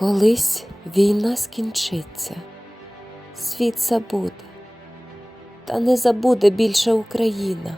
Колись війна скінчиться, світ забуде, та не забуде більше Україна,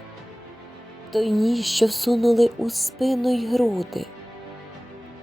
той ніж, що всунули у спину й груди,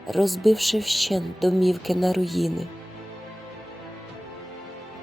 розбивши вщент домівки на руїни.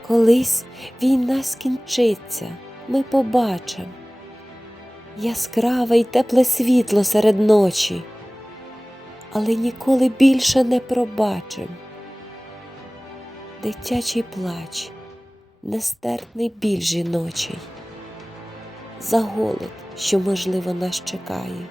Колись війна скінчиться, ми побачимо яскраве й тепле світло серед ночі, але ніколи більше не пробачим. Дитячий плач, нестерпний біль жіночий, за голод, що, можливо, нас чекає,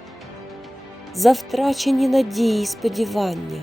за втрачені надії й сподівання,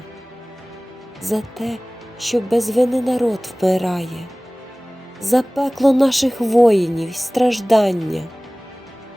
за те, що без вини народ вмирає, за пекло наших воїнів й страждання,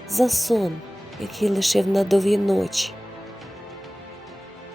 за сон, який лишив на довгі ночі,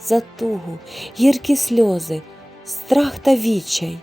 за тугу, гіркі сльози, страх та відчай,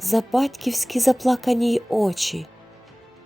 за батьківські заплакані й очі,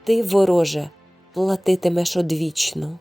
ти, вороже, платитимеш одвічно.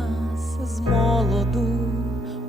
Нас з молоду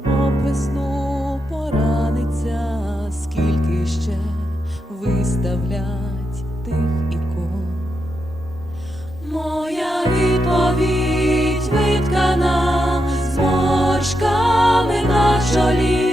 об весну пораниться, скільки ще виставлять тих ікон. Моя відповідь виткана зморшками на чолі,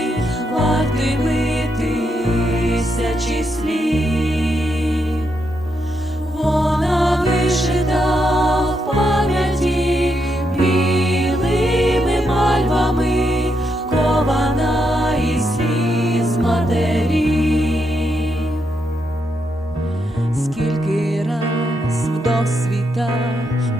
Скільки раз в досвіта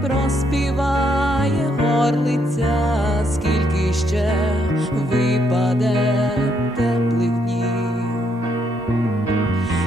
проспіває горлиця, скільки ще випаде теплих днів,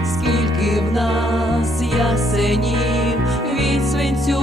скільки в нас ясенів від свинцю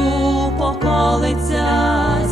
поколиться,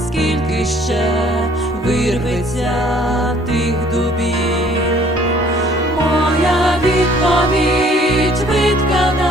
скільки ще вирветься тих дубів. Моя відповідь виткана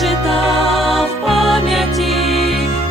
Вона вишита в пам'яті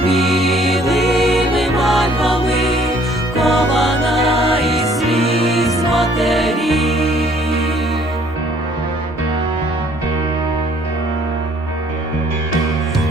білими мальвами, кована із сліз матері.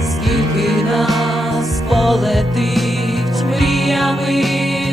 скільки нас полетить мріями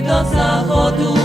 до заходу,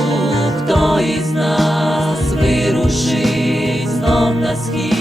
хто із нас вирушить знов на схід.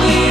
me.